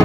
I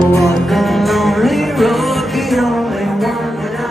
walk a lonely road, the only one that I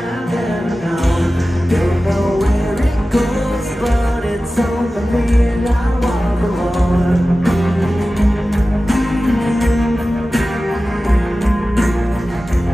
have ever known. Don't know where it goes, but it's over me and I walk alone.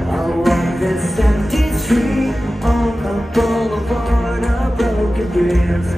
I walk this empty street on the boulevard of broken dreams,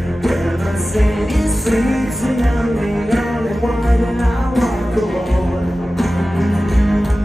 where the city sleeps and I'm the only one and I walk alone.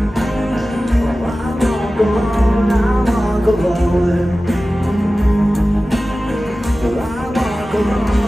I walk alone, I walk alone. I walk alone,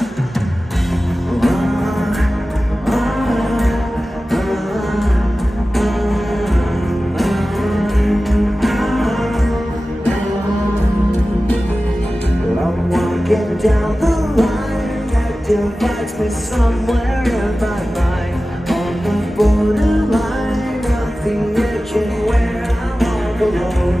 down the line that divides me somewhere in my mind. On the borderline of the edge and where I'm walk alone.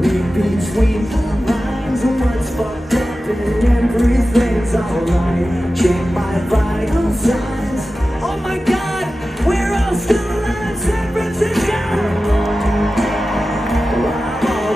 Read between the lines and what's fucked up and everything's alright. Check my vital signs.